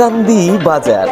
কাকরকান্দি বাজার,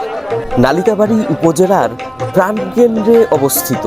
নালিতাবাড়ি উপজেলার প্রাণকেন্দ্রে অবস্থিত,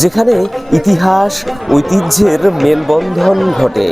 যেখানে ইতিহাস, ঐতিহ্যের মেলবন্ধন ঘটে।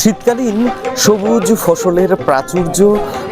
শীতকালীন সবুজ ফসলের প্রাচুর্য,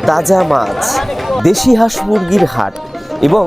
তাজা মাছ, দেশি হাঁস মুরগির হাট এবং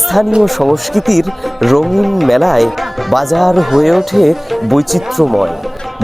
স্থানীয় সংস্কৃতির রঙিন মেলায় বাজার হয়ে ওঠে বৈচিত্র্যময়।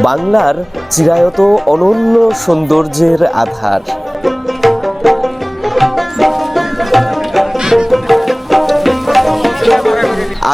বাংলার চিরায়ত অনন্য সৌন্দর্যের আধার।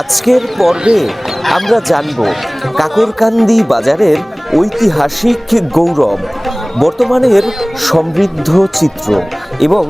আজকের পর্বে আমরা জানব কাকরকান্দি বাজারের ঐতিহাসিক গৌরব, বর্তমানের সমৃদ্ধ চিত্র এবং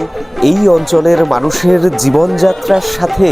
এই অঞ্চলের মানুষের জীবনযাত্রার সাথে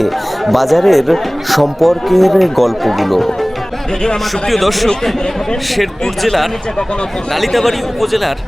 বাজারের সম্পর্কের গল্পগুলো। সুপ্রিয় দর্শক, শেরপুর জেলার নালিতাবাড়ি উপজেলার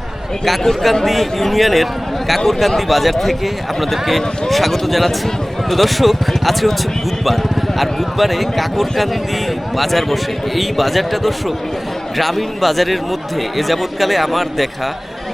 কাকরকান্দি ইউনিয়নের কাকরকান্দি বাজার থেকে আপনাদেরকে স্বাগত জানাচ্ছি। তো দর্শক, আজকে হচ্ছে বুধবার। আর বুধবারে কাকরকান্দি বাজার বসে। এই বাজারটা দর্শক, গ্রামীণ বাজারের মধ্যে, এ যাবৎকালে আমার দেখা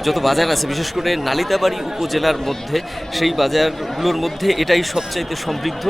যত বাজার আছে, বিশেষ করে নালিতাবাড়ি উপজেলার মধ্যে, সেই বাজারগুলোর মধ্যে এটাই সবচাইতে সমৃদ্ধ।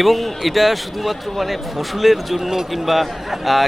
এবং এটা শুধুমাত্র মানে ফসলের জন্য কিংবা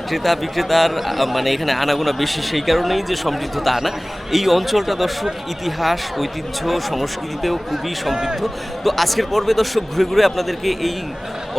ক্রেতা বিক্রেতার মানে এখানে আনাগোনা বেশি, সেই কারণেই যে সমৃদ্ধ তা না। এই অঞ্চলটা দর্শক, ইতিহাস, ঐতিহ্য, সংস্কৃতিতেও খুবই সমৃদ্ধ। তো আজকের পর্বে দর্শক, ঘুরে ঘুরে আপনাদেরকে এই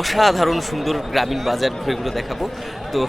অসাধারণ সুন্দর গ্রামীণ বাজার ঘুরে ঘুরে দেখাবো। তো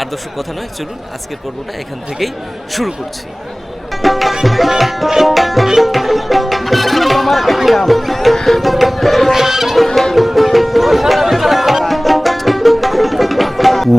আর দর্শক, কথা নয়, চলুন আজকের পর্বটা এখান থেকেই শুরু করছি।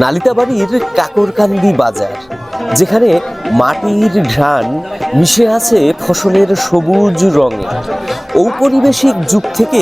নালিতাবাড়ির কাকরকান্দি বাজার, যেখানে মাটির ঘ্রাণ মিশে আছে ফসলের সবুজ রঙে। ঔপনিবেশিক যুগ থেকে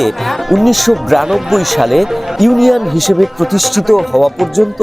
উনিশশো বিরানব্বই সালে ইউনিয়ন হিসেবে প্রতিষ্ঠিত হওয়া পর্যন্ত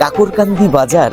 কাকরকান্দি বাজার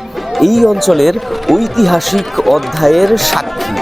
এই অঞ্চলের ঐতিহাসিক অধ্যায়ের সাক্ষী।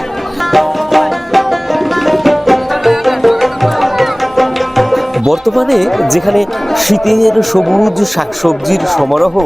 বর্তমানে যেখানে শীতের সবুজ শাকসবজির সমারোহ,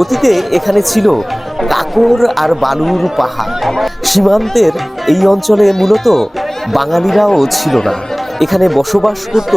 অতীতে এখানে ছিল কাকর আর বালুর পাহাড়। সীমান্তের এই অঞ্চলে মূলত বাঙালিরাও ছিল না। এখানে বসবাস করত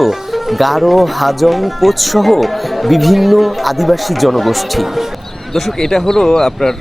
গারো হাজং কোচ সহ বিভিন্ন আদিবাসী জনগোষ্ঠী। দর্শক এটা হলো আপনার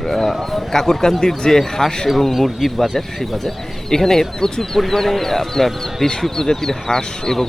কাকরকান্দির যে হাঁস এবং মুরগির বাজার, সেই বাজার, এখানে প্রচুর পরিমাণে আপনার দেশীয় প্রজাতির হাঁস এবং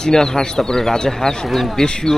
চীনা হাঁস, তারপরে রাজা হাঁস এবং দেশীয়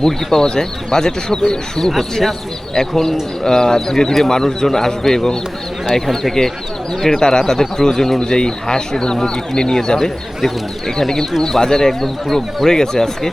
মুরগি পাওয়া যায়। বাজারটা সবে শুরু হচ্ছে। এখন ধীরে ধীরে মানুষজন আসবে এবং এখান থেকে ক্রেতারা তাদের প্রয়োজন অনুযায়ী হাঁস এবং মুরগি কিনে নিয়ে যাবে। দেখুন, এখানে কিন্তু বাজারে একদম পুরো ভরে গেছে আজকে।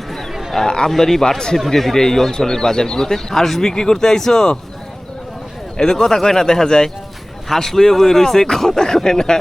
আমদানি বাড়ছে ধীরে ধীরে এই অঞ্চলের বাজারগুলোতে। হাঁস বিক্রি করতে আইছো? এই তো কথা কয় না দেখা যায়। হাঁস লইয়ে বই রইছে কথা কয় না।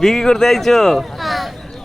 বিক্রি করতে আইছো?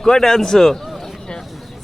কয়টা আনছো?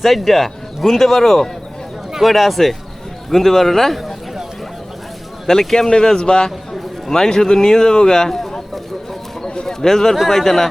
চারটা। গুনতে পারো? কয়টা আছে? গুনতে পারো না? তাহলে কেমনে বেচবা? মানুষ তো নিয়ে যাব গা। বেচবার তো পাইতা না।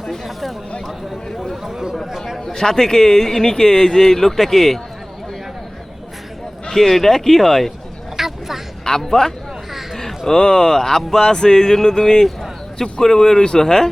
সাথে কে? ইনি কে? এই যে লোকটা কে? কে? এটা কি হয়? আব্বা? ও আব্বা আছে এই জন্য তুমি চুপ করে বয়ে রইছো হ্যাঁ?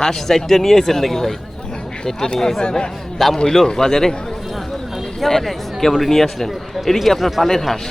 হাঁস চারটা নিয়ে আসেন নাকি ভাই? চারটা নিয়ে আসেন দাম হইল বাজারে? কেবল নিয়ে আসলেন? এটি কি আপনার পালের হাঁস?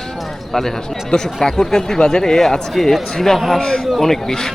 পালের হাঁস দর্শক কাকরকান্দি বাজারে আজকে চীনা হাঁস অনেক বেশি।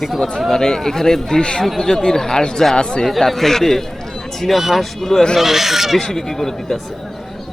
দেখতে পাচ্ছি মানে এখানে দেশীয় প্রজাতির হাঁস যা আছে তার চাইতে চীনা হাঁসগুলো এখন আমরা বেশি বিক্রি করে দিতেছে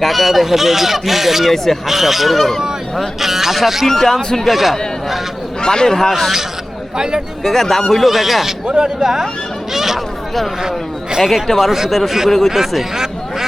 কাকা দেখা যায় যে তিনটা নিয়ে আসছে হাসা বড় বড়। হাসা তিনটা আনছুন কাকা। পালের হাঁস। কাকা, দাম হইল কাকা? এক একটা বারোশো তেরোশো করে কইতাছে।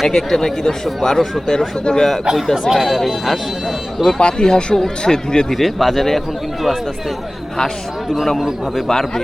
এক একটা নাকি দর্শক বারোশো তেরোশো করে কইতাছে কাকার এই হাঁস। তবে পাতি হাঁসও উঠছে ধীরে ধীরে। বাজারে এখন কিন্তু আস্তে আস্তে হাঁস তুলনামূলকভাবে বাড়বে।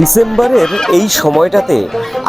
ডিসেম্বরের এই সময়টাতে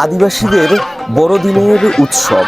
আদিবাসীদের বড়দিনের উৎসব।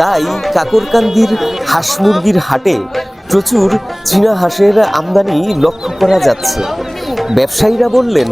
তাই কাকরকান্দির হাঁস মুরগির হাটে প্রচুর চীনা হাঁসের আমদানি লক্ষ্য করা যাচ্ছে। ব্যবসায়ীরা বললেন,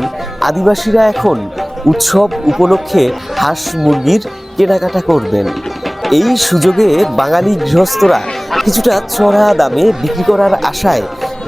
আদিবাসীরা এখন উৎসব উপলক্ষে হাঁস মুরগির কেনাকাটা করবেন। এই সুযোগে বাঙালি গৃহস্থরা কিছুটা চড়া দামে বিক্রি করার আশায়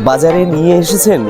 বাজারে নিয়ে এসেছেন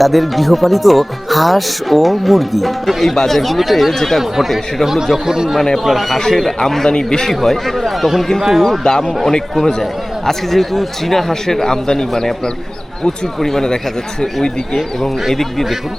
তাদের গৃহপালিত হাঁস ও মুরগি। এই বাজারগুলোতে যেটা ঘটে, সেটা হলো যখন মানে আপনার হাঁসের আমদানি বেশি হয়, তখন কিন্তু দাম অনেক কমে যায়। আজকে যেহেতু চীনা হাঁসের আমদানি মানে আপনার প্রচুর পরিমাণে দেখা যাচ্ছে ওই দিকে এবং এদিক দিয়ে দেখুন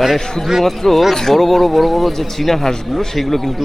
মানে শুধুমাত্র বড় বড় বড় বড় যে চীনা হাঁসগুলো, সেগুলো কিন্তু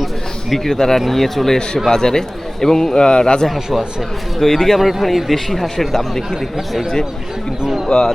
বিক্রেতারা নিয়ে চলে এসছে বাজারে। এবং রাজা হাঁসও আছে। তো এদিকে আমরা একটুখানি এই দেশি হাঁসের দাম দেখি দেখি। এই যে কিন্তু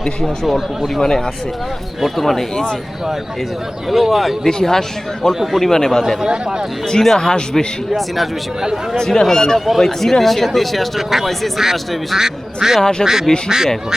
দেশি হাঁসও অল্প পরিমাণে আছে বর্তমানে। এই যে এই যে দেশি হাঁস অল্প পরিমাণে বাজারে। চীনা হাঁস বেশি। চীনা হাঁস বেশি। ভাই। চীনা হাঁস দেশে এত দেশে হাঁসটার কম হয়েছে সিনা হাঁসটাই বেশি। চীনা হাঁস এত বেশি কে এখন?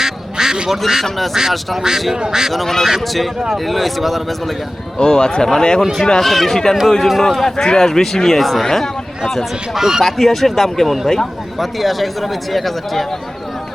সামনে আছে হাঁসটা বেশি। জনগণ বুঝছে এগুলো এসে বাজার বেচবো লেগে। ও আচ্ছা। মানে এখন চীনা হাঁসটা বেশি টানবে ওই জন্য চীনা হাঁস বেশি নিয়ে আসছে হ্যাঁ? আচ্ছা আচ্ছা। তো পাতি হাঁসের দাম কেমন ভাই? পাতি হাঁস একজোড়া বেচছি এক হাজার টাকা।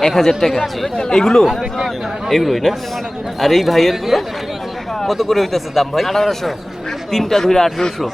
এক হাজার টাকা। এগুলো? এগুলোই না? আর এই ভাইয়েরগুলো? কত করে হইতেছে দাম ভাই? আঠারোশো। তিনটা ধরে আঠেরোশো।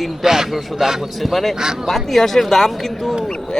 তিনটা আঠেরোশো দাম হচ্ছে। মানে পাতি হাঁসের দাম কিন্তু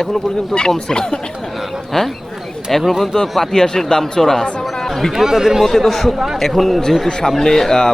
এখনও পর্যন্ত কমছে না। হ্যাঁ? এখনও পর্যন্ত পাতি হাঁসের দাম চড়া আছে। বিক্রেতাদের মতে দর্শক এখন যেহেতু সামনে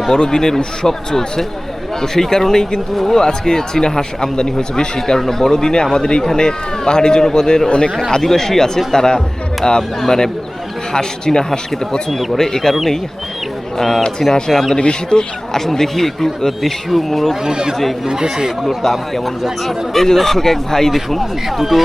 বড়দিনের উৎসব চলছে তো সেই কারণেই কিন্তু আজকে চীনা হাঁস আমদানি হয়েছে বেশি কারণ বড়দিনে আমাদের এইখানে পাহাড়ি জনপদের অনেক আদিবাসী আছে, তারা মানে হাঁস, চীনা হাঁস খেতে পছন্দ করে, এ কারণেই চীনা হাঁসের আমদানি বেশি। তো আসুন দেখি একটু দেশীয় মোরগ, মুরগি যে এগুলো উঠেছে, এগুলোর দাম কেমন যাচ্ছে? এই যে দর্শক, এক ভাই দেখুন, দুটো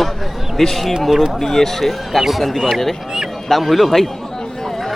দেশি মোরগ নিয়ে এসে কাকরকান্দি বাজারে। দাম হইল ভাই?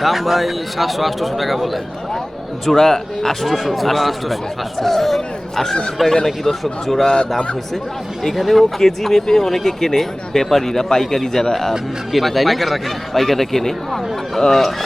দাম ভাই সাতশো, আটশোশো টাকা বলে। জোড়া আটশোশো আটশোশো টাকা। 800, আচ্ছা আটশোশো টাকা নাকি দর্শক জোড়া দাম হয়েছে। এখানেও কেজি মেপে অনেকে কেনে ব্যাপারীরা পাইকারি যারা কেনে তাই না? পাইকাররা কেনে।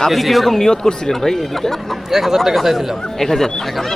আপনি কীরকম নিয়ত করছিলেন ভাই এই দুটা এক হাজার টাকা চাইছিলাম। এক হাজার। এক হাজার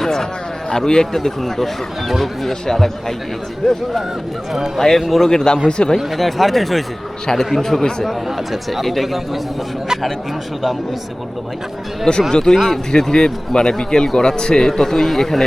টাকা। আর ওই একটা দেখুন দর্শক মোরগ নিয়ে এসে আর এক ভাই যে ভাইয়ের মোরগের দাম হয়েছে ভাই? সাড়ে তিনশো হয়েছে। সাড়ে তিনশো কইছে। আচ্ছা আচ্ছা এটা কিন্তু সাড়ে তিনশো দাম কইছে বলল ভাই। দর্শক যতই ধীরে ধীরে মানে বিকেল গড়াচ্ছে ততই এখানে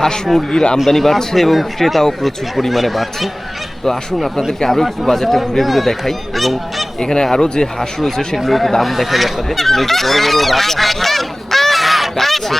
হাঁস মুরগির আমদানি বাড়ছে এবং ক্রেতাও প্রচুর পরিমাণে বাড়ছে। তো আসুন আপনাদেরকে আরও একটু বাজারটা ঘুরে ঘুরে দেখাই এবং এখানে আরও যে হাঁস রয়েছে সেগুলোর একটু দাম দেখাই আপনাদের। বড় বড় রাজা ডাকছে।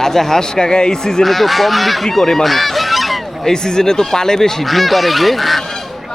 রাজা হাঁস কাকা এই সিজনে তো কম বিক্রি করে মানুষ। এই সিজনে তো পালে বেশি ডিম পারে যে।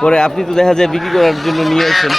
পরে আপনি তো দেখা যায় বিক্রি করার জন্য নিয়ে আসেন।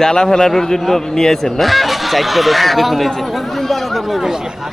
জ্বালা ফেলানোর জন্য নিয়ে আসেন না? চারটা দর্শক দেখুন এই যে।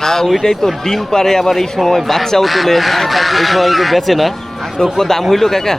হ্যাঁ ওইটাই তো ডিম পারে আবার এই সময় বাচ্চাও তোলে। এই সময় বেচে না। তো দাম হইল কাকা?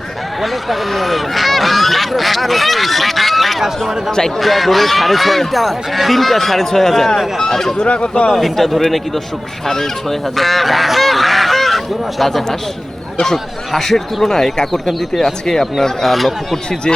চারটা ধরে সাড়ে ছয় তিনটা। সাড়ে ছয় হাজার। আচ্ছা তিনটা ধরে নাকি দর্শক সাড়ে ছয় হাজার রাজা হাঁস। দর্শক হাঁসের তুলনায় কাকরকান্দিতে আজকে আপনার লক্ষ্য করছি যে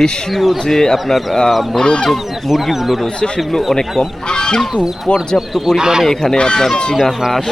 দেশীয় যে আপনার মোরগ মুরগিগুলো রয়েছে সেগুলো অনেক কম। কিন্তু পর্যাপ্ত পরিমাণে এখানে আপনার চীনা হাঁস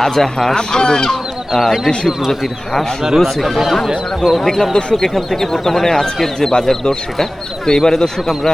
রাজা হাঁস এবং দেশীয় প্রজাতির হাঁস রয়েছে। তো দেখলাম দর্শক, এখান থেকে বর্তমানে আজকের যে বাজার দর সেটা, তো এবারে দর্শক আমরা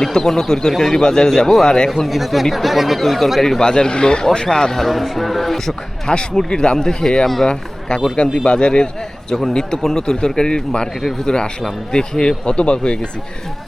নিত্যপণ্য তরি তরকারির বাজারে যাব, আর এখন কিন্তু নিত্যপণ্য তরি তরকারির বাজারগুলো অসাধারণ সুন্দর। দর্শক, হাঁস মুরগির দাম দেখে আমরা কাকরকান্দি বাজারের যখন নিত্যপণ্য তরি তরকারির মার্কেটের ভিতরে আসলাম, দেখে হতবাক হয়ে গেছি।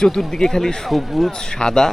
চতুর্দিকে খালি সবুজ, সাদা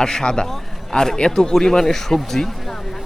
আর সাদা। আর এত পরিমাণে সবজি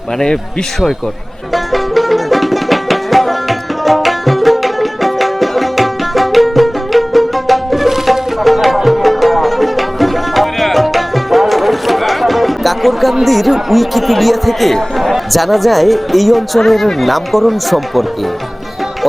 মানে বিস্ময়কর। কাকরকান্দির উইকিপিডিয়া থেকে জানা যায় এই অঞ্চলের নামকরণ সম্পর্কে।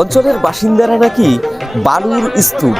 অঞ্চলের বাসিন্দারা নাকি বালুর স্তূপ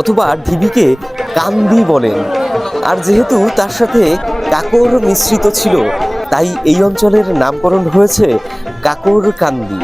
অথবা ঢিবিকে কান্দি বলেন। আর যেহেতু তার সাথে কাকর মিশ্রিত ছিল, তাই এই অঞ্চলের নামকরণ হয়েছে কাকর কান্দি।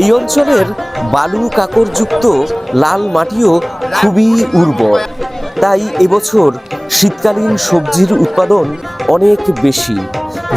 এই অঞ্চলের বালু কাকরযুক্ত লাল মাটিও খুবই উর্বর। তাই এবছর শীতকালীন সবজির উৎপাদন অনেক বেশি।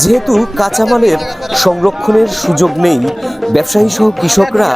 যেহেতু কাঁচামালের সংরক্ষণের সুযোগ নেই ব্যবসায়ী সহ কৃষকরা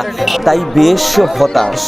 তাই বেশ হতাশ।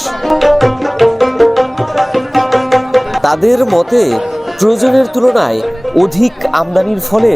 তাদের মতে, প্রয়োজনের তুলনায় অধিক আমদানির ফলে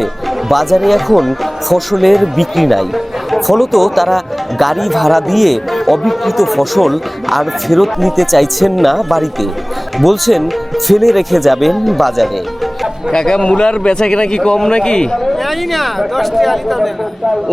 বাজারে এখন ফসলের বিক্রি নাই। ফলত তারা গাড়ি ভাড়া দিয়ে অবিকৃত ফসল আর ফেরত নিতে চাইছেন না বাড়িতে। বলছেন, ফেলে রেখে যাবেন বাজারে। কাকা, মূলার বেচা কেনা কি কম নাকি?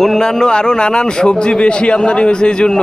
অন্যান্য আরও নানান সবজি বেশি আমদানি হয়েছে এই জন্য।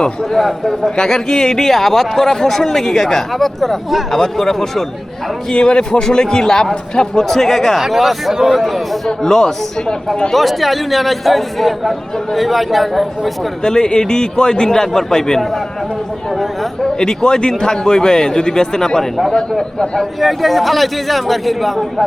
কাকার কি এটি আবাদ করা ফসল নাকি কাকা? আবাদ করা। আবাদ করা ফসল। কি এবারে ফসলে কি লাভ ঠাপ হচ্ছে কাকা? লস লস দশটি আলু তাহলে এডি কয় কয়দিন রাখবার পাইবেন? এডি কয়দিন থাকব এবে যদি বেচতে না পারেন?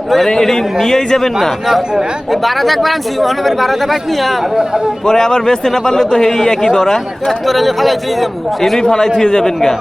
মানে এডি নিয়েই যাবেন না? এই একবার আনছি অনেকবার বারাতে বাইক নিয়ে পরে আবার বেচতে না পারলে তো এই একই ধরা। তোরা যে ফালাই থুয়ে যাবেন গা।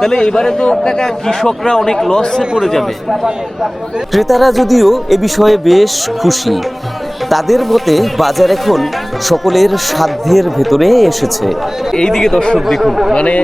তাহলে এবারে তো কাকা কৃষকরা অনেক লসে পড়ে যাবে। ক্রেতারা যদিও এ বিষয়ে বেশ খুশি তাদের মতে বাজার এখন সকলের সাধ্যের ভেতরে এসেছে। এইদিকে দর্শক দেখুন মানে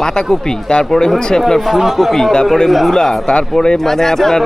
পাতাকপি তারপরে হচ্ছে আপনার ফুলকপি তারপরে মূলা তারপরে মানে আপনার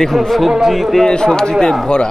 দেখুন সবজিতে সবজিতে ভরা।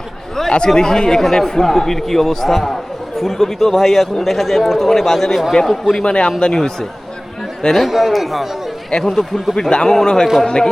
আজকে দেখি এখানে ফুলকপির কি অবস্থা। ফুলকপি তো ভাই এখন দেখা যায় বর্তমানে বাজারে ব্যাপক পরিমাণে আমদানি হয়েছে। তাই না? এখন তো ফুলকপির দামও মনে হয় কম, নাকি?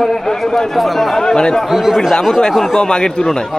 মানে ফুলকপির দামও তো এখন কম আগের তুলনায়।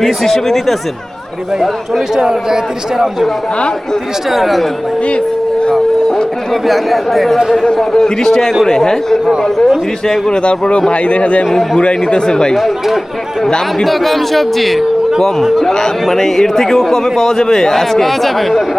পিস হিসেবে দিতেছেন চল্লিশ জায়গায় তিরিশ টাকা তিরিশ টাকা তিরিশ টাকা করে হ্যাঁ? তিরিশ টাকা করে তারপরেও ভাই দেখা যায় মুখ ঘুরাই নিতেছে ভাই। দাম কি কম সবজি। কম? মানে এর থেকেও কমে পাওয়া যাবে আজকে?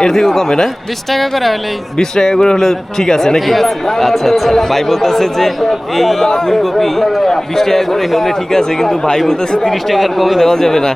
এর থেকেও কমে না? বিশ টাকা করে হলে বিশ টাকা করে হলে ঠিক আছে নাকি? আচ্ছা আচ্ছা। ভাই বলতেছে যে এই ফুলকপি বিশ টাকা করে হলে ঠিক আছে কিন্তু ভাই বলতেছে তিরিশ টাকার কমে দেওয়া যাবে না।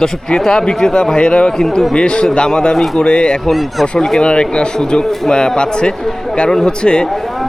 দর্শক, ক্রেতা, বিক্রেতা ভাইয়েরাও কিন্তু বেশ দামাদামি করে এখন ফসল কেনার একটা সুযোগ পাচ্ছে। কারণ হচ্ছে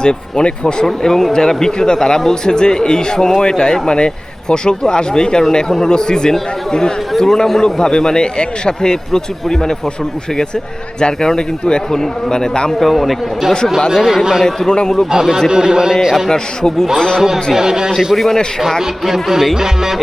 যে অনেক ফসল এবং যারা বিক্রেতা, তারা বলছে যে এই সময়টায় মানে ফসল তো আসবেই, কারণ এখন হলো সিজন কিন্তু তুলনামূলকভাবে মানে একসাথে প্রচুর পরিমাণে ফসল উঠে গেছে, যার কারণে কিন্তু এখন মানে দামটাও অনেক কম। দর্শক, বাজারে মানে তুলনামূলকভাবে যে পরিমাণে আপনার সবুজ সবজি, সেই পরিমাণে শাক কিন্তু নেই।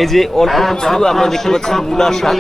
এই যে অল্প কিছু আমরা দেখতে পাচ্ছি মূলা শাক,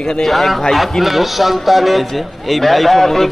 এখানে এক ভাই কিনবো এই যে, এই ভাই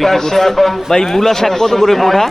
বিক্রি করছে। ভাই, মূলা শাক কত করে মোড়া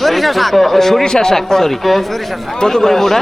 সরিষা শাক। সরিষা শাক সরি। কত করে মোড়া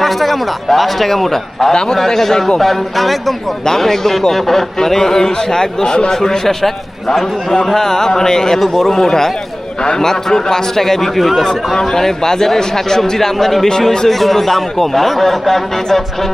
পাঁচ টাকা মোটা। পাঁচ টাকা মোটা। দামও তো দেখা যায় কম। দাম একদম কম। দাম একদম কম। মানে এই শাক দর্শক সরিষা শাক কিন্তু মোঢা মানে এত বড় মোঢা মাত্র পাঁচ টাকায় বিক্রি হইতেছে। মানে বাজারে শাকসবজির আমদানি বেশি হয়েছে ওই জন্য দাম কম না?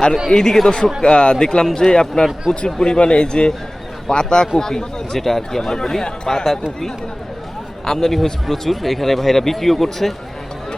আর এইদিকে দর্শক দেখলাম যে আপনার প্রচুর পরিমাণে এই যে পাতা কপি যেটা আর কি আমরা বলি পাতাকপি আমদানি হয়েছে প্রচুর এখানে ভাইরা বিক্রিও করছে।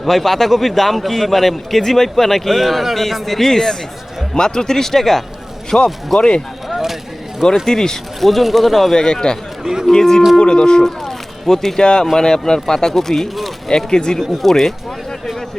ভাই পাতাকপির দাম কি মানে কেজি মাইপা নাকি? পিস। মাত্র তিরিশ টাকা? সব গড়ে? গড়ে তিরিশ। ওজন কতটা হবে এক একটা? কেজির উপরে দর্শক। প্রতিটা মানে আপনার পাতাকপি এক কেজির উপরে।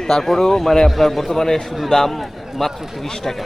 তারপরেও মানে আপনার বর্তমানে শুধু দাম মাত্র তিরিশ টাকা।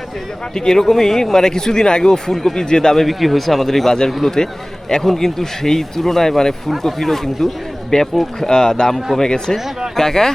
ঠিক এরকমই মানে কিছুদিন আগেও ফুলকপি যে দামে বিক্রি হয়েছে আমাদের এই বাজারগুলোতে এখন কিন্তু সেই তুলনায় মানে ফুলকপিরও কিন্তু ব্যাপক দাম কমে গেছে। কাকা?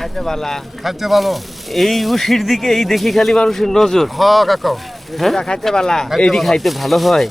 খাইতে ভালো এই উশির দিকে এই দেখি খালি মানুষের নজর। হ্যাঁ? কাকা খাইতে ভালো হয়?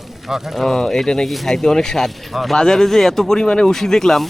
এটা নাকি খাইতে অনেক স্বাদ। বাজারে যে এত পরিমাণে উশি দেখলাম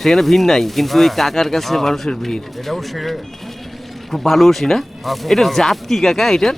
সেখানে ভিড় নাই কিন্তু এই কাকার কাছে মানুষের ভিড়। খুব ভালো উশি না? এটার জাত কি কাকা এটার?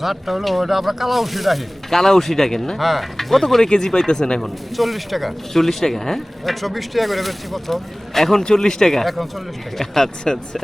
ঝাড়টা হলো ওটা আমরা কালা রাখি। কালা ডাকেন না? হ্যাঁ। কত করে কেজি পাইতেছেন এখন? চল্লিশ টাকা। চল্লিশ টাকা হ্যাঁ? একশো বিশ টাকা করে বেশি প্রথম। এখন চল্লিশ টাকা? এখন চল্লিশ টাকা। আচ্ছা আচ্ছা।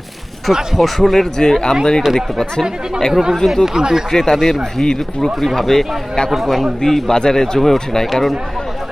ফসলের যে আমদানিটা দেখতে পাচ্ছেন এখনও পর্যন্ত কিন্তু ক্রেতাদের ভিড় পুরোপুরি পুরোপুরিভাবে কাকরকান্দি বাজারে জমে ওঠে নাই। কারণ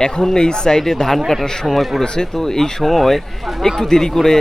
এখন এই সাইডে ধান কাটার সময় পড়েছে, তো এই সময় একটু দেরি করে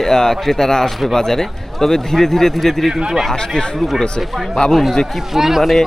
ক্রেতারা আসবে বাজারে। তবে ধীরে ধীরে ধীরে ধীরে কিন্তু আসতে শুরু করেছে। ভাবুন যে কি পরিমাণে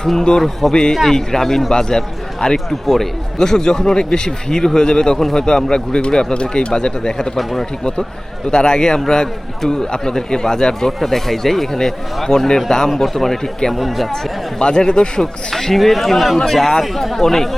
সুন্দর হবে এই গ্রামীণ বাজার আর একটু পরে। দর্শক, যখন অনেক বেশি ভিড় হয়ে যাবে, তখন হয়তো আমরা ঘুরে ঘুরে আপনাদেরকে এই বাজারটা দেখাতে পারব না ঠিক মতো তো তার আগে আমরা একটু আপনাদেরকে বাজার দরটা দেখাই যাই। এখানে পণ্যের দাম বর্তমানে ঠিক কেমন যাচ্ছে। বাজারে দর্শক শিমের কিন্তু জাত অনেক।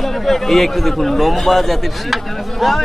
এই একটু দেখুন, লম্বা জাতের শীত।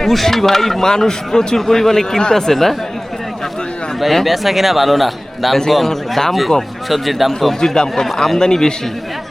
উশি ভাই মানুষ প্রচুর পরিমাণে কিনতেছে না? ভাই হ্যাঁ? বেচা কিনা ভালো না। দাম কম। দাম কম। সবজির দাম কম। সবজির দাম কম। আমদানি বেশি।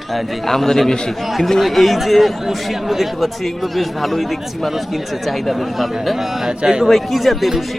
হ্যাঁ আমদানি বেশি। কিন্তু এই যে উশিগুলো দেখতে পাচ্ছি এগুলো বেশ ভালোই দেখছি মানুষ কিনছে চাহিদা বেশ ভালো না? হ্যাঁ। এগুলো ভাই কি জাতের উশি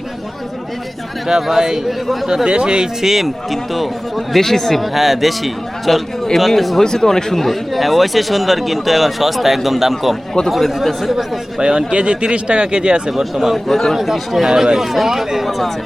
এটা ভাই তো দেশে সিম কিন্তু দেশি সিম? হ্যাঁ দেশি। চল এমনি। হয়েছে তো অনেক সুন্দর। হ্যাঁ সুন্দর কিন্তু এখন সস্তা একদম দাম কম। কত করে দিতেছে? ভাই এখন কেজি তিরিশ টাকা কেজি আছে বর্তমান। তিরিশ টাকা? হ্যাঁ ভাই।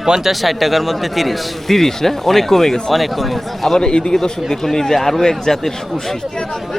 পঞ্চাশ ষাট টাকার মধ্যে তিরিশ। তিরিশ না? অনেক কমে গেছে। অনেক কমে গেছে। আবার এইদিকে দর্শক দেখুন এই যে আরও এক জাতের উশি।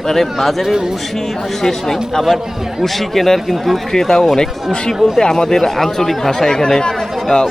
মানে বাজারে উশির শেষ নেই আবার উশি কেনার কিন্তু ক্রেতাও অনেক। উশি বলতে আমাদের আঞ্চলিক ভাষা এখানে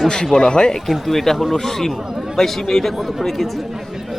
উশি বলা হয়। কিন্তু এটা হলো শিম। ভাই শিম এটা কত করে কেজি?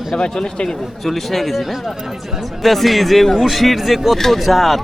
এটা ভাই চল্লিশ টাকা কেজি। চল্লিশ টাকা কেজি না? দেখছি যে উশির যে কত জাত।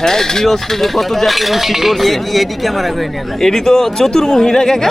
হ্যাঁ গৃহস্থ যে কত জাতের উশি করছে। এডি ক্যামেরা করে এটি তো চতুর্মুখী না কাকা?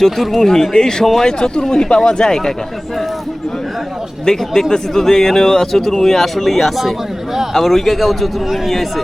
চতুর্মুখী। এই সময় চতুর্মুখী পাওয়া যায় কাকা? দেখ দেখতেছি তো যে এখানে চতুর্মুখী আসলেই আছে। আবার ওই কাকাও চতুর্মুখী নিয়ে আসে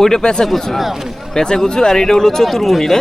ওইটা পেঁচা কুচু। পেঁচা কুচু আর এটা হলো চতুর্মুখী না?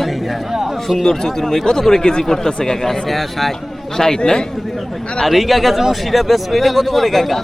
সুন্দর চতুর্মুখী কত করে কেজি করতেছে কাকা আজকে? ষাট না আর এই কাকা যে উশিটা বেচবে, এটা কত করে কাকা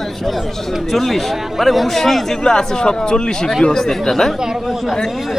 চল্লিশ। মানে উশি যেগুলো আছে, সব চল্লিশই গৃহস্থেরটা, না?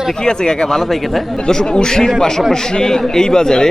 ঠিক আছে কাকা ভালো থাকেন হ্যাঁ? দর্শক, উশির পাশাপাশি এই বাজারে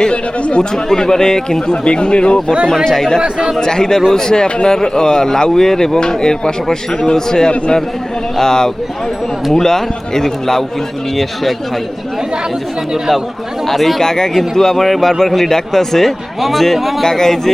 প্রচুর পরিমাণে কিন্তু বেগুনেরও বর্তমান চাহিদা। চাহিদা রয়েছে আপনার লাউয়ের এবং এর পাশাপাশি রয়েছে আপনার মূলার। এই দেখুন, লাউ কিন্তু নিয়ে এসছে এক ভাই। এই যে সুন্দর লাউ। আর এই কাকা কিন্তু আমার বারবার খালি ডাকতেছে যে কাকা এই যে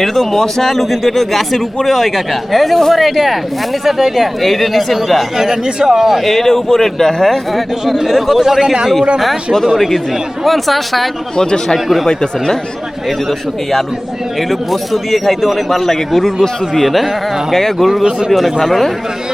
এটা তো মশা আলু কিন্তু এটা গাছের উপরে হয় কাকা। এই যে উপরে এটা আর নিচে তো এটা। এইটা নিচেরটা। এটা নিচে এইটা উপরেরটা হ্যাঁ? এটা কত করে কেজি? হ্যাঁ? কত করে কেজি? পঞ্চাশ ষাট। পঞ্চাশ ষাট করে পাইতেছেন না? এই যে দর্শক এই আলু এগুলো গোস্ত দিয়ে খাইতে অনেক ভালো লাগে গরুর গোস্ত দিয়ে না? কাকা গরুর গোস্ত দিয়ে অনেক ভালো না?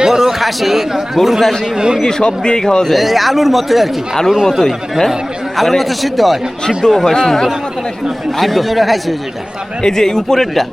গরু খাসি। গরু খাসি মুরগি সব দিয়েই খাওয়া যায়। এই আলুর মতোই আর কি। আলুর মতোই হ্যাঁ? আলুর মানে মতো সিদ্ধ হয়। সিদ্ধও হয় সুন্দর। আমি যেটা খাইছি যেটা। এই যে এই উপরেরটা?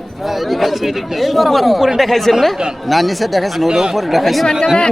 উপরেরটা খাইছেন না? না নিচে দেখাইছি না ওটা উপরে দেখাইছি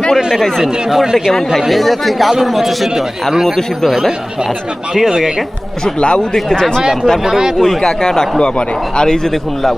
উপরেরটা খাইছেন। উপরেরটা কেমন খাইতে? এই যে ঠিক আলুর মতো সিদ্ধ হয়। আলুর মতো সিদ্ধ হয় না? আচ্ছা ঠিক আছে কাকা। অশোক লাউ দেখতে চাইছিলাম। তারপরে ওই কাকা ডাকলো আমারে। আর এই যে দেখুন লাউ।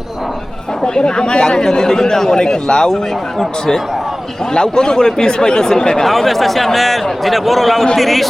কাকুটা দিতে কিন্তু অনেক লাউ উঠছে। লাউ কত করে পিস পাইতেছেন কাকা? লাউ বেচতেছি আপনার যেটা বড় লাউ তিরিশ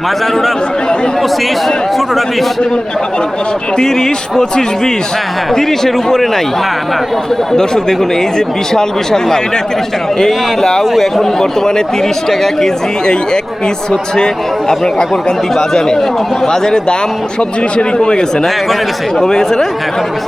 মাজার ওটা পঁচিশ ছোটটা বিশ। তিরিশ পঁচিশ বিশ? হ্যাঁ, হ্যাঁ। তিরিশের উপরে নাই? না না। দর্শক দেখুন এই যে বিশাল বিশাল লাউ। এটা 30 টাকা। এই লাউ এখন বর্তমানে তিরিশ টাকা কেজি এই এক পিস হচ্ছে আপনার কাকরকান্তি বাজারে। বাজারে দাম সব জিনিসেরই কমে গেছে না? হ্যাঁ, কমে গেছে। না।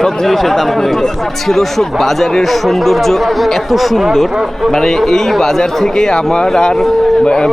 সব জিনিসের দাম কমে গেছে। আজকে দর্শক বাজারের সৌন্দর্য এত সুন্দর মানে এই বাজার থেকে আমার আর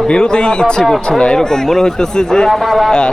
বেরোতেই ইচ্ছে করছে না। এরকম মনে হইতেছে যে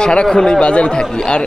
সারাক্ষণ এই বাজারে থাকি। আর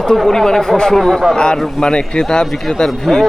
এত পরিমাণে ফসল আর মানে ক্রেতা বিক্রেতার ভিড়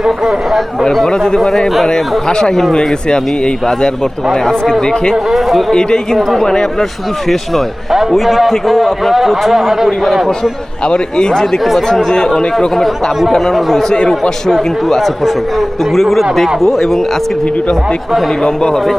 মানে বলা যেতে পারে মানে ভাষাহীন হয়ে গেছে আমি এই বাজার বর্তমানে আজকে দেখে। তো এইটাই কিন্তু মানে আপনার শুধু শেষ নয়। ওই দিক থেকেও আপনার প্রচুর পরিমাণে ফসল। আবার এই যে দেখতে পাচ্ছেন যে, অনেক রকমের তাঁবু টানানো রয়েছে, এর উপাস্যও কিন্তু আছে ফসল। তো ঘুরে ঘুরে দেখব এবং আজকের ভিডিওটা হয়তো একটুখানি লম্বা হবে।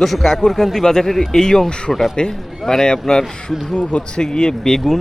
দর্শক কাকুরকান্তি বাজারের এই অংশটাতে মানে আপনার শুধু হচ্ছে গিয়ে বেগুন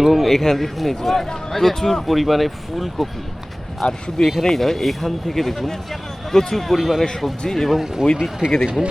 এবং এখানে দেখুন প্রচুর পরিমাণে ফুলকপি। আর শুধু এখানেই নয়, এখান থেকে দেখুন প্রচুর পরিমাণে সবজি এবং ওই দিক থেকে দেখুন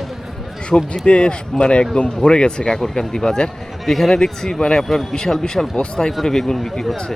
সবজিতে মানে একদম ভরে গেছে কাকরকান্তি বাজার। এখানে দেখছি মানে আপনার বিশাল বিশাল বস্তায় করে বেগুন বিক্রি হচ্ছে।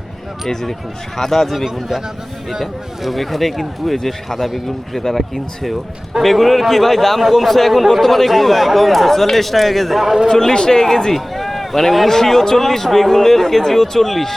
এই যে দেখুন সাদা যে বেগুনটা এটা। এবং এখানে কিন্তু এই যে সাদা বেগুন ক্রেতারা কিনছেও। বেগুনের কি ভাই দাম কমছে এখন বর্তমানে একটু? কমছে। চল্লিশ টাকা কেজি। চল্লিশ টাকা কেজি? মানে মুসিও চল্লিশ বেগুনের কেজিও চল্লিশ।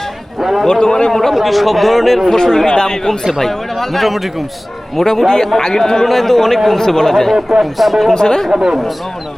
বর্তমানে মোটামুটি সব ধরনের ফসলেরই দাম কমছে ভাই। মোটামুটি কমছে। মোটামুটি আগের তুলনায় তো অনেক কমছে বলা যায়। কমছে না?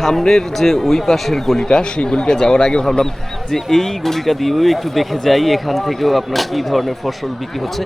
সামনের যে ওই পাশের গলিটা সেই গলিটা যাওয়ার আগে ভাবলাম যে এই গলিটা দিয়েও একটু দেখে যাই এখান থেকেও আপনার কী ধরনের ফসল বিক্রি হচ্ছে।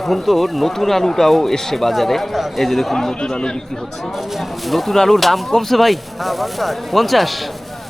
এখন তো নতুন আলুটাও এসছে বাজারে। এই যে দেখুন নতুন আলু বিক্রি হচ্ছে। নতুন আলুর দাম কমছে ভাই? পঞ্চাশ।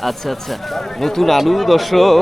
আচ্ছা আচ্ছা। নতুন আলু, দর্শক,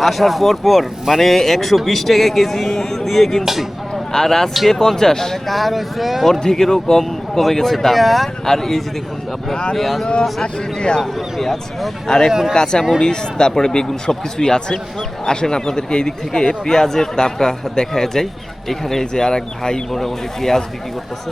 আসার পর পর মানে একশো বিশ টাকা কেজি দিয়ে কিনছি। আর আজকে পঞ্চাশ। অর্ধেকেরও কম কমে গেছে দাম। আর এই যে দেখুন আপনার পেঁয়াজ পেঁয়াজ। আর এখন কাঁচা মরিচ তারপরে বেগুন সব কিছুই আছে। আসেন আপনাদেরকে এই দিক থেকে পেঁয়াজের দামটা দেখা যায় এখানে এই যে আর এক ভাই মোটামুটি পেঁয়াজ বিক্রি করতেছে।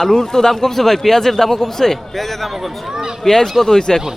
আলুর তো দাম কমছে ভাই পেঁয়াজের দামও কমছে? পেঁয়াজের দামও কমছে। পেঁয়াজ কত হয়েছে এখন?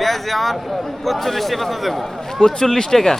পেঁয়াজ আমার পঁচল্লিশ টাকা বেতন দেবো পঁচল্লিশ টাকা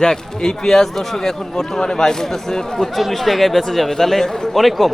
যাক এই পেঁয়াজ দর্শক এখন বর্তমানে ভাই বলতেছে পঁচল্লিশ টাকায় বেঁচে যাবে তাহলে অনেক কম।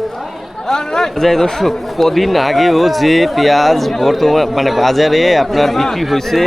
যাই দর্শক কদিন আগেও যে পেঁয়াজ বর্তমান মানে বাজারে আপনার বিক্রি হয়েছে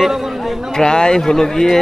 প্রায় হলো গিয়ে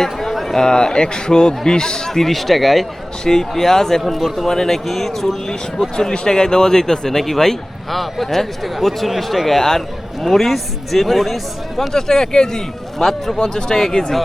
একশো বিশ তিরিশ টাকায়। সেই পেঁয়াজ এখন বর্তমানে নাকি চল্লিশ পঁচল্লিশ টাকায় দেওয়া যাইতেছে নাকি ভাই? হ্যাঁ হ্যাঁ পঁচল্লিশ টাকায়। আর মরিচ যে মরিচ পঞ্চাশ টাকা কেজি। মাত্র পঞ্চাশ টাকা কেজি।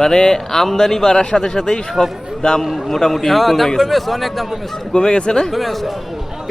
মানে আমদানি বাড়ার সাথে সাথেই সব দাম মোটামুটি হ্যাঁ, কমে গেছে। অনেক দাম কমে গেছে না?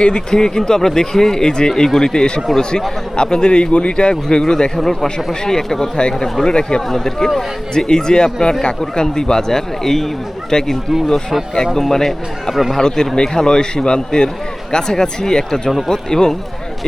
এদিক থেকে কিন্তু আমরা দেখে এই যে এই গলিতে এসে পড়েছি। আপনাদের এই গলিটা ঘুরে ঘুরে দেখানোর পাশাপাশি একটা কথা এখানে বলে রাখি আপনাদেরকে যে এই যে আপনার কাকরকান্দি বাজার এইটা কিন্তু দর্শক একদম মানে আপনার ভারতের মেঘালয় সীমান্তের কাছাকাছি একটা জনপদ এবং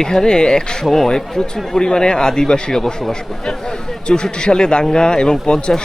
এখানে এক সময় প্রচুর পরিমাণে আদিবাসীরা বসবাস করত। চৌষট্টি সালে দাঙ্গা এবং পঞ্চাশ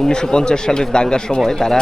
উনিশশো পঞ্চাশ সালের দাঙ্গার সময় তারা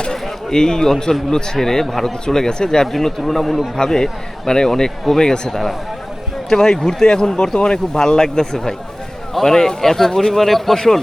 এই অঞ্চলগুলো ছেড়ে ভারতে চলে গেছে যার জন্য তুলনামূলকভাবে মানে অনেক কমে গেছে তারা। আচ্ছা ভাই ঘুরতে এখন বর্তমানে খুব ভালো লাগতেছে ভাই। মানে এত পরিমাণে ফসল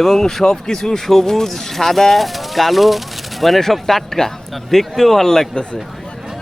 এবং সব কিছু সবুজ সাদা কালো মানে সব টাটকা। দেখতেও ভালো লাগতেছে।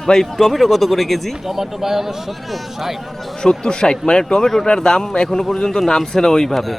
ভাই টমেটো কত করে কেজি? টমেটো ভাই হলো সত্তর ষাট। সত্তর ষাট। মানে টমেটোটার দাম এখনও পর্যন্ত নামছে না ওইভাবে।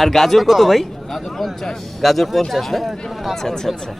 আর গাজর কত ভাই? গাজর পঞ্চাশ। না? আচ্ছা আচ্ছা আচ্ছা।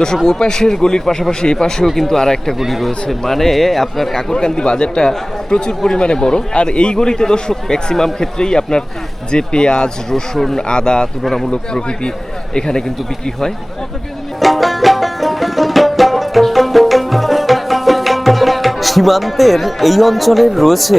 দর্শক ওই পাশের গলির পাশাপাশি এই পাশেও কিন্তু আর একটা গলি রয়েছে। মানে আপনার কাকরকান্দি বাজারটা প্রচুর পরিমাণে বড়। আর এই গলিতে দর্শক ম্যাক্সিমাম ক্ষেত্রেই আপনার যে পেঁয়াজ রসুন আদা তুলনামূলক প্রভৃতি এখানে কিন্তু বিক্রি হয়। সীমান্তের এই অঞ্চলের রয়েছে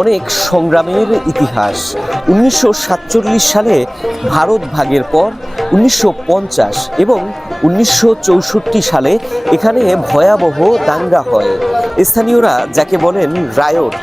অনেক সংগ্রামের ইতিহাস। উনিশশো সাতচল্লিশ সালে ভারত ভাগের পর উনিশশো পঞ্চাশ এবং উনিশশো চৌষট্টি সালে এখানে ভয়াবহ দাঙ্গা হয়। স্থানীয়রা যাকে বলেন রায়ট,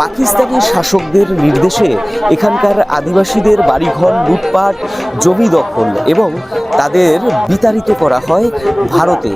পাকিস্তানি শাসকদের নির্দেশে এখানকার আদিবাসীদের বাড়িঘর, লুটপাট, জমি দখল এবং তাদের বিতাড়িত করা হয় ভারতে।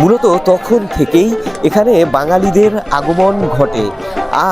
মূলত তখন থেকেই এখানে বাঙালিদের আগমন ঘটে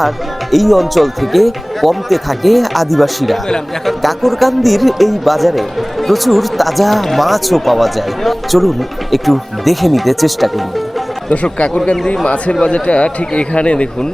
আর এই অঞ্চল থেকে কমতে থাকে আদিবাসীরা। কাকরকান্দির এই বাজারে প্রচুর তাজা মাছও পাওয়া যায়। চলুন একটু দেখে নিতে চেষ্টা করি। দর্শক, কাকুরকান্দি মাছের বাজারটা ঠিক এখানে দেখুন।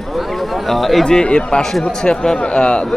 এই যে এর পাশে হচ্ছে আপনার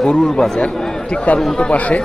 গরুর বাজার। ঠিক তার উল্টো পাশে।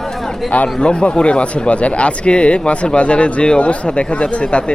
আর লম্বা করে মাছের বাজার। আজকে মাছের বাজারে যে অবস্থা দেখা যাচ্ছে তাতে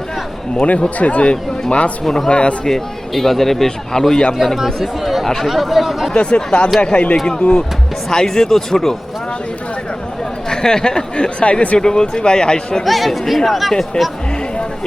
মনে হচ্ছে যে মাছ মনে হয় আজকে এই বাজারে বেশ ভালোই আমদানি হয়েছে। আসে তাজা খাইলে কিন্তু সাইজে তো ছোট। সাইজে ছোট বলছি ভাই হাইসা দিচ্ছে।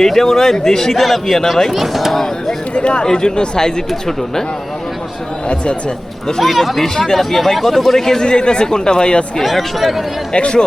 এইটা মনে হয় দেশি তেলাপিয়া না ভাই? এই জন্য সাইজ একটু ছোট না? আচ্ছা আচ্ছা। দর্শক এটা দেশি তেলাপিয়া। ভাই কত করে কেজি যাইতেছে কোনটা ভাই আজকে? একশো একশো?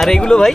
আর এগুলো ভাই?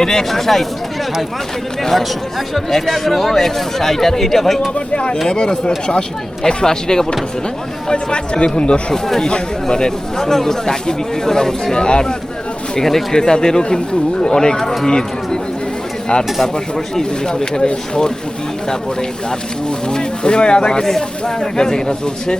এটা একশো ষাট। একশো একশো ষাট। আর এইটা ভাই? একশো আশি টাকা পড়তেছে না? দেখুন দর্শক কি মানে সুন্দর টাকি বিক্রি করা হচ্ছে। আর এখানে ক্রেতাদেরও কিন্তু অনেক ভিড়। আর তার পাশাপাশি দেখুন এখানে সরপুটি তারপরে কার্পু রুই বেচা কেনা চলছে।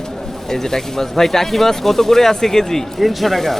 এই যে টাকি মাছ। ভাই টাকি মাছ কত করে আছে কেজি? তিনশো টাকা।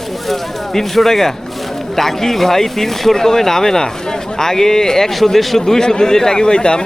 তিনশো টাকা। টাকি ভাই তিনশোর কমে নামে না। আগে একশো দেড়শো দুইশোতে যে টাকি পাইতাম।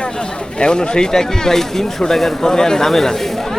এখনও সেই টাকি ভাই তিনশো টাকার কমে আর নামে না।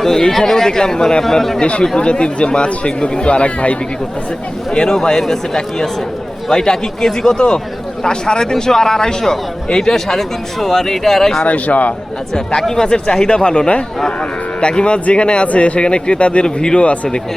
তো এইখানেও দেখলাম মানে আপনার দেশীয় প্রজাতির যে মাছ সেগুলো কিন্তু আর এক ভাই বিক্রি করতেছে। এনেও ভাইয়ের কাছে টাকি আছে। ভাই টাকি কেজি কত? তার সাড়ে তিনশো আর আড়াইশো? এইটা সাড়ে তিনশো আর এইটা আড়াইশো। আড়াইশো। আচ্ছা টাকি মাছের চাহিদা ভালো না? টাকি মাছ যেখানে আছে সেখানে ক্রেতাদের ভিড়ও আছে দেখুন।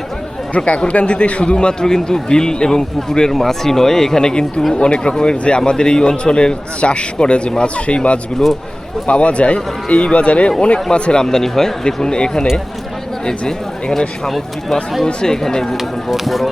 কাকুরকান্দিতে শুধুমাত্র কিন্তু বিল এবং পুকুরের মাছই নয় এখানে কিন্তু অনেক রকমের যে আমাদের এই অঞ্চলের চাষ করে যে মাছ সেই মাছগুলো পাওয়া যায়। এই বাজারে অনেক মাছের আমদানি হয়। দেখুন এখানে এই যে এখানে সামুদ্রিক মাছ রয়েছে এখানে দেখুন বড় বড়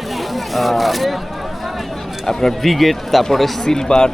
আপনার ব্রিগেড তারপরে সিলভার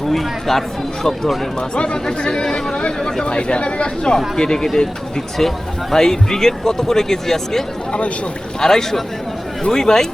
রুই কার্পু সব ধরনের মাছ ভাইরা কেটে কেটে দিচ্ছে। ভাই ব্রিগেড কত করে কেজি আজকে? আড়াইশো। আড়াইশো? রুই ভাই?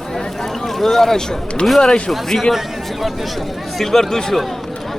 আড়াইশো। রুই আড়াইশো ব্রিগেড? সিলভার দুশো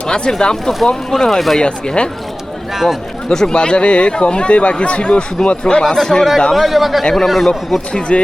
মাছের দাম তো কম মনে হয় ভাই আজকে হ্যাঁ? কম। দর্শক বাজারে কমতে বাকি ছিল শুধুমাত্র মাছের দাম। এখন আমরা লক্ষ্য করছি যে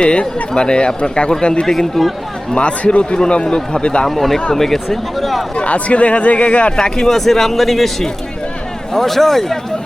মানে আপনার কাকরকান্দিতে কিন্তু মাছেরও তুলনামূলকভাবে দাম অনেক কমে গেছে। আজকে দেখা যায় কাকা টাকি মাছের আমদানি বেশি। অবশ্যই।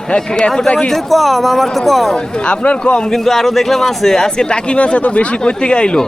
হ্যাঁ এত টাকি? কম আমার তো কম। আপনার কম কিন্তু আরও দেখলাম আছে। আজকে টাকি মাছ এত বেশি কই থেকে আইলো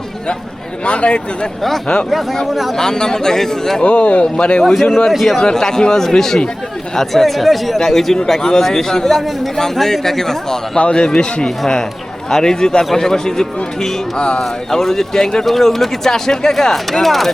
হ্যাঁ। ও মানে ওই জন্য আর কি আপনার টাকি মাছ বেশি। আচ্ছা আচ্ছা। ওই জন্য টাকি মাছ বেশি। পাওয়া যায় বেশি হ্যাঁ। আর এই যে তার পাশাপাশি যে পুঁঠি আবার ওই যে ট্যাংরা টুংরা ওগুলো কি চাষের কাকা?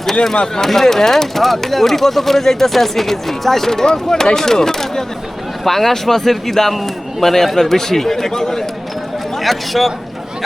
বিলের মাছ বিলের হ্যাঁ? ওটি কত করে যাইতেছে আজকে কেজি? চারশো। পাঙাশ মাছের কি দাম মানে আপনার বেশি? একশো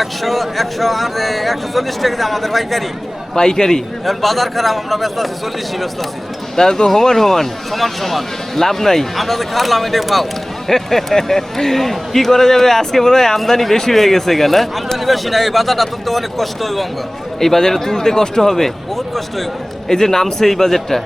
একশো একশো আর একশো চল্লিশ টাকা আমাদের পাইকারি। পাইকারি? এখন বাজার খারাপ আমরা ব্যস্ত আছি চল্লিশই ব্যস্ত আছি। তাহলে তো সমান সমান। সমান সমান। লাভ নাই। আমরা এটাই পাও। কি করা যাবে? আজকে মনে হয় আমদানি বেশি হয়ে গেছে কেন আমদানি বেশি না এই বাজারটা তুলতে অনেক কষ্ট হইব আমার। এই বাজারে তুলতে কষ্ট হবে? বহুত কষ্ট হইব। এই যে নামছে এই বাজারটা।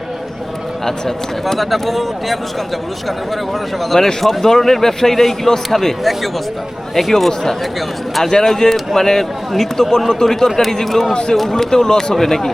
আচ্ছা আচ্ছা। এই বাজারটা বহু টিয়া লুস্কান যাব লুস্কানের পরে ভরসা বাজার। মানে সব ধরনের ব্যবসায়ীরাই কি লস খাবে? একই অবস্থা। একই অবস্থা? একই অবস্থা। আর যারা ওই যে মানে নিত্য পণ্য তরি তরকারি যেগুলো উঠছে ওগুলোতেও লস হবে নাকি?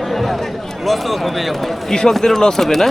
লস তো হবে কৃষকদেরও লস হবে না?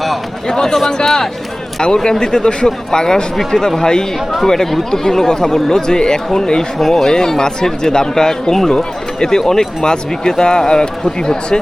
হ্যাঁ। আঙুরকান্দিতে দর্শক পাঙাশ বিক্রেতা ভাই খুব একটা গুরুত্বপূর্ণ কথা বলল যে এখন এই সময়ে মাছের যে দামটা কমলো, এতে অনেক মাছ বিক্রেতা ক্ষতি হচ্ছে।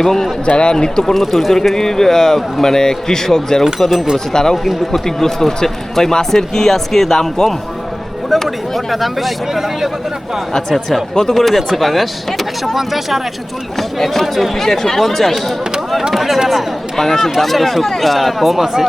এবং যারা নিত্যপণ্য তরিতরকারির মানে কৃষক যারা উৎপাদন করেছে, তারাও কিন্তু ক্ষতিগ্রস্ত হচ্ছে। ভাই, মাছের কি আজকে দাম কম? মোটামুটি। ওটা দাম বেশি। আচ্ছা আচ্ছা। কত করে যাচ্ছে পাঙাশ? একশো পঞ্চাশ আর একশো চল্লিশ। একশো চল্লিশ একশো পঞ্চাশ। পাঙাশের দাম দর্শক কম আছে।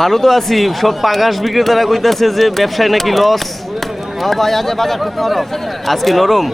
ভালো তো আছি। সব পাঙাশ বিক্রেতারা কইতাছে যে ব্যবসায় নাকি লস হ্যাঁ ভাই আজ বাজার খুব নরম। আজকে নরম?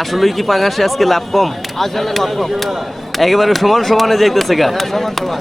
আসলেই কি পাঙাশে আজকে লাভ কম? আসলে লাভ কম। একেবারে সমান সমানে যাইতেছে গা। সমান সমান।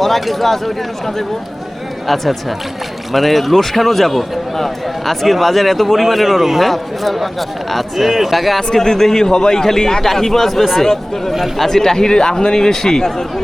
বড়া কিছু আছে আচ্ছা আচ্ছা। মানে লোসখানো যাব। আজকের বাজার এত পরিমাণে নরম হ্যাঁ? আচ্ছা। কাকা আজকে তুই দেখি হবাই খালি টাহি মাছ বেছে আজকে টাহির আমদানি বেশি।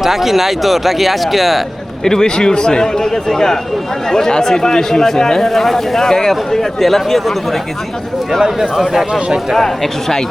টাকি নাই তো টাকি আজকে একটু বেশি উঠছে। আজকে একটু বেশি উঠছে হ্যাঁ? কাকা তেলাপিয়া কত করে কেজি? একশো ষাট।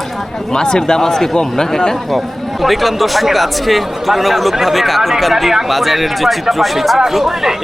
মাছের দাম আজকে কম না কাকা? কম। দেখলাম দর্শক, আজকে তুলনামূলকভাবে কাকুরকান্দির বাজারের যে চিত্র, সেই চিত্র,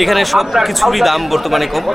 এখানে সব কিছুরই দাম বর্তমানে কম।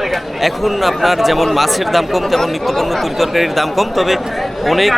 এখন আপনার যেমন মাছের দাম কম, তেমন নিত্যপণ্য তরিতরকারির দাম কম, তবে অনেক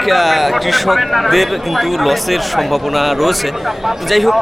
কৃষকদের কিন্তু লসের সম্ভাবনা রয়েছে। যাই হোক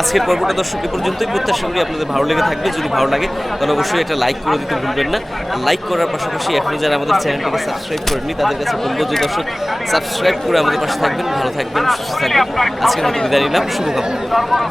আজকের পর্বটা দর্শক, এ পর্যন্তই। প্রত্যাশা করি আপনাদের ভালো লেগে থাকবে। যদি ভালো লাগে, তাহলে অবশ্যই একটা লাইক করে দিতে ভুলবেন না। লাইক করার পাশাপাশি এখনও যারা আমাদের চ্যানেলটাকে সাবস্ক্রাইব করেননি, তাদের কাছে বলব যে দর্শক, সাবস্ক্রাইব করে আমাদের পাশে থাকবেন। ভালো থাকবেন, সুস্থ থাকবেন। আজকের মতো বিদায় নিলাম শুভকামনা।